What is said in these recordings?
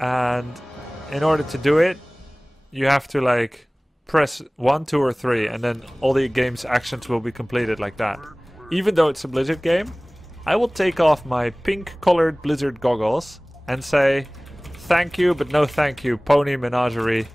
and in order to do it, you have to like press one, two, or three, and then all the game's actions will be completed like that. Even though it's a Blizzard game, I will take off my pink-colored Blizzard goggles and say, "Thank you, but no thank you, Pony Menagerie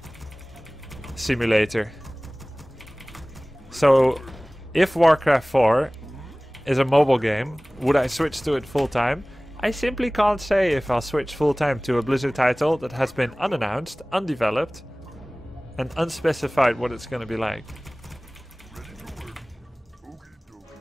Simulator." So, if Warcraft 4 is a mobile game, would I switch to it full time? I simply can't say if I'll switch full time to a Blizzard title that has been unannounced, undeveloped, and unspecified what it's going to be like.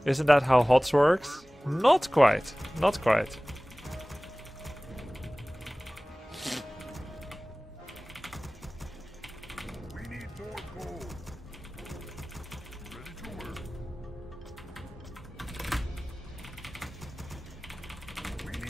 Isn't that how HOTS works? Not quite. Not quite.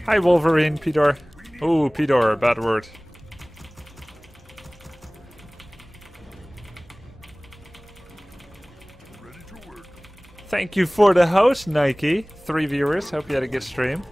Hi Wolverine, Pedor. Ooh, Pedor, bad word. Thank you for the host, Nike. Three viewers. Hope you had a good stream.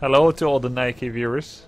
Hello to all the Nike viewers.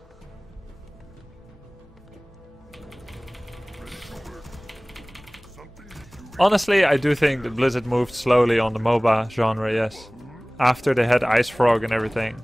Honestly, I do think that Blizzard moved slowly on the MOBA genre, yes. After they had IceFrog and everything.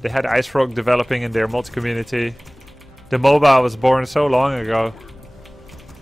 They had IceFrog developing in their mod community. The MOBA was born so long ago.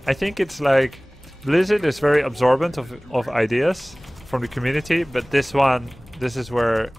I think it's like Blizzard is very absorbent of, of ideas from the community, but this one, this is where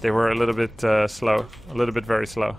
they were a little bit uh, slow. A little bit very slow.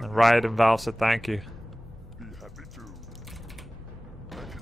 And Riot and Valve said thank you.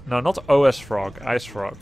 No, not OS Frog, Ice Frog.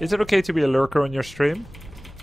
Is it okay to be a lurker on your stream?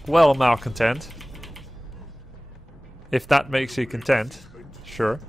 Well, malcontent. If that makes you content, sure.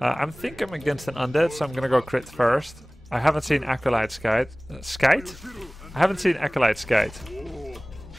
Uh, I think I'm against an undead, so I'm gonna go crit first. I haven't seen Acolyte Skite. Uh, Skite? I haven't seen Acolyte Skite.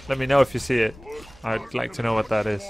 Let me know if you see it. I'd like to know what that is.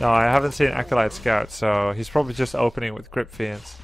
No, I haven't seen Acolyte Scout, so he's probably just opening with Crypt Fiends.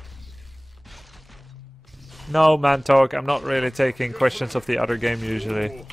No, man talk, I'm not really taking questions of the other game usually.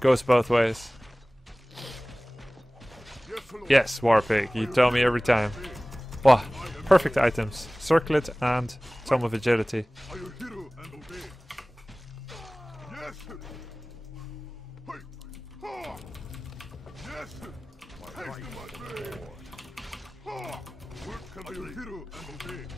Goes both ways. Yes, Warpig, you tell me every time. Wow, perfect items. Circlet and Tome of Agility.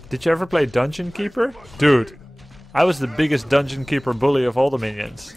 Did you ever play Dungeon Keeper? Dude, I was the biggest Dungeon Keeper bully of all the minions.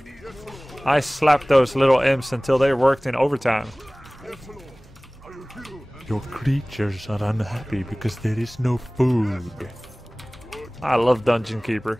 I slapped those little imps until they worked in overtime. Your creatures are unhappy because there is no food. I love Dungeon Keeper.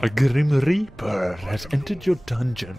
A Grim Reaper has entered your dungeon.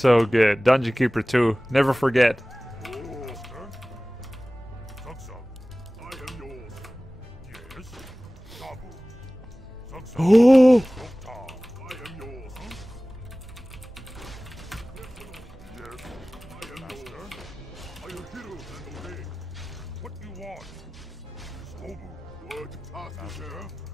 So good. Dungeon Keeper 2. Never forget. Oh!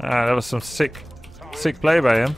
Ah, that was some sick, sick play by him.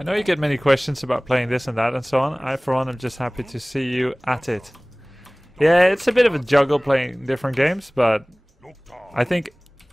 I know you get many questions about playing this and that and so on. I, for one, am just happy to see you at it. Yeah, it's a bit of a juggle playing different games, but I think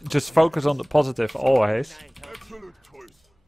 just focus on the positive always.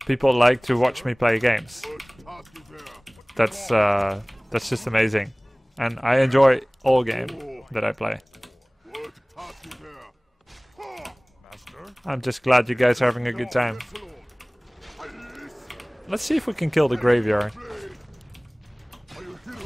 People like to watch me play games. That's uh, that's just amazing, and I enjoy all game that I play. I'm just glad you guys are having a good time. Let's see if we can kill the graveyard.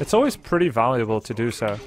It's always pretty valuable to do so.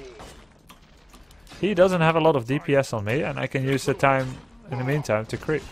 He doesn't have a lot of DPS on me, and I can use the time in the meantime to creep.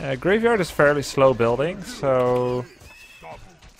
Uh, graveyard is fairly slow building, so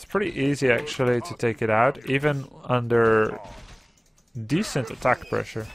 it's pretty easy actually to take it out, even under decent attack pressure.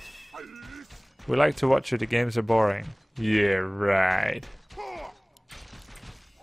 We like to watch it, the games are boring. Yeah, right.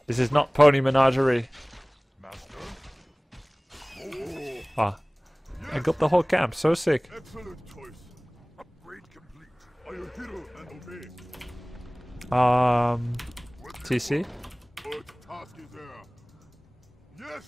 This is not pony menagerie. Ah. I got the whole camp, so sick. Excellent choice. Upgrade complete. Are you hero and obey? Um, TC? What task is there? Yes.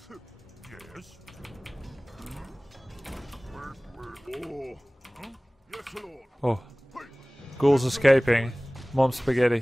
Yes. Where, where? Oh. Huh? Yes, Lord. Oh, ghouls escaping. Mom spaghetti.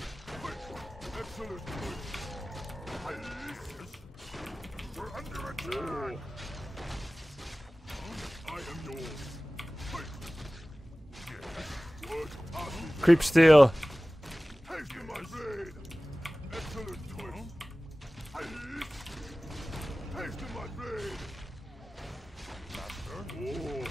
Creep choice.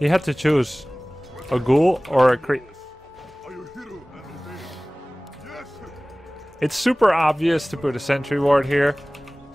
He had to choose a ghoul or a creep. It's super obvious to put a sentry ward here,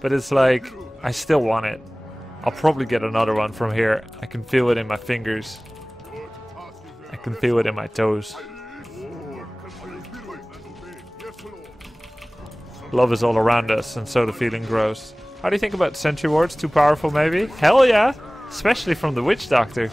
but it's like, I still want it. I'll probably get another one from here. I can feel it in my fingers. I can feel it in my toes. Love is all around us, and so the feeling grows. How do you think about sentry wards? Too powerful, maybe? Hell yeah! Especially from the witch doctor.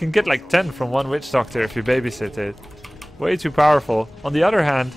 Can get like 10 from one witch doctor if you babysit it. Way too powerful. On the other hand,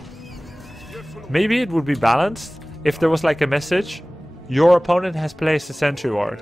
maybe it would be balanced if there was like a message your opponent has placed a sentry ward.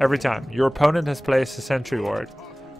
Every time. Your opponent has placed a sentry ward.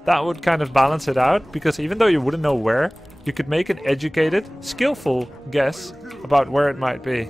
That would kind of balance it out because even though you wouldn't know where, you could make an educated, skillful guess about where it might be.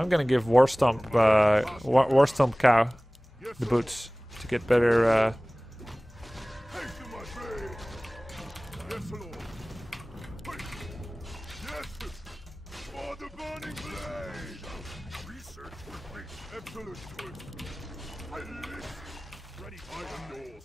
I'm gonna give War Stomp, uh, War, War Cow the boots to get better. Uh.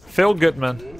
Phil Goodman.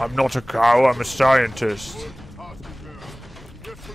I'm not a cow, I'm a scientist.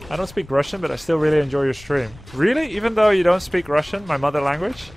I don't speak Russian, but I still really enjoy your stream. Really? Even though you don't speak Russian, my mother language?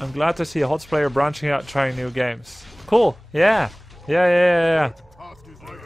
I'm glad to see a HOTS player branching out trying new games. Cool. Yeah. Yeah, yeah, yeah, yeah.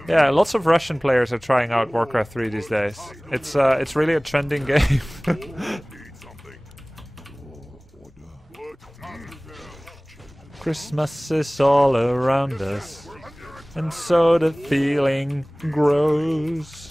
Yeah, lots of Russian players are trying out Warcraft 3 these days. It's uh, it's really a trending game. Need something. What task is there? Christmas is all around us, and so the feeling grows.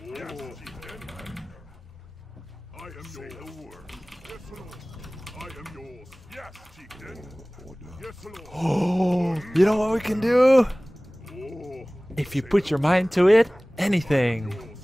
Yes, Chieftain. I am yours. Say the word. Yes, Lord. I am yours. Yes, Chieftain. Yes, Lord. Oh, you know what we can do? If you put your mind to it, anything,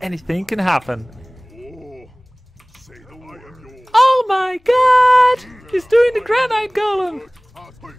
anything can happen. Oh, say the word. I am yours. Oh my god! He's doing the granite golem!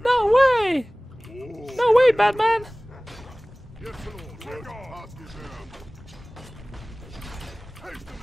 No way! No way, Batman!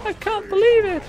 I can't believe it!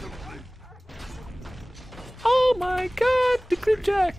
Oh my god, the Creepjack!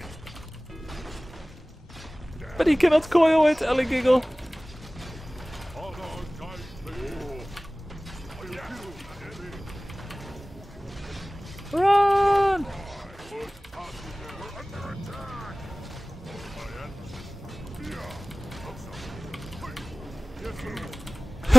But he cannot coil it, Ellie Giggle.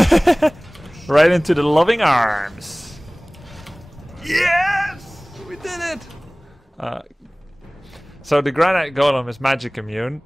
Right into the loving arms. Yes! We did it! Uh, so the Granite Golem is magic immune.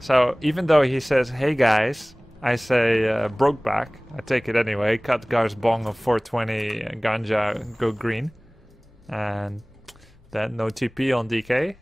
So even though he says, hey guys, I say uh, broke back. I take it anyway. Cut Gar's bong of 420 uh, ganja, go green. And then no TP on DK.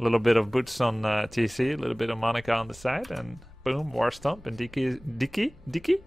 A little bit of boots on uh, TC, a little bit of Monica on the side, and boom, War Stomp. And DK, DK? DK?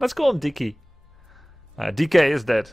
Let's call him DK. Uh, DK is dead.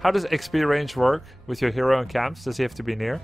How does XP range work with your hero in camps? Does he have to be near?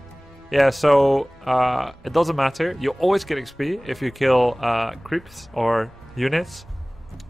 Yeah, so uh, it doesn't matter. You always get XP if you kill uh, creeps or units.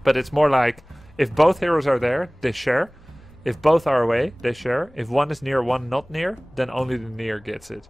But it's more like if both heroes are there, they share. If both are away, they share. If one is near, one not near, then only the near gets it.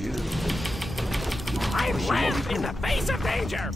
I laugh in the face of danger!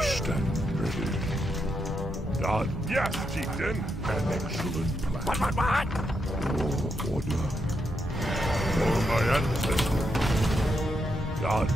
Stand ready. Done. Yes, chieftain. An excellent plan. what, what, what? Your order. For my ancestors. Done.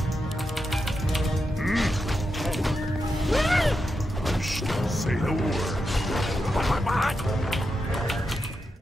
I shall say the word. What, what, what?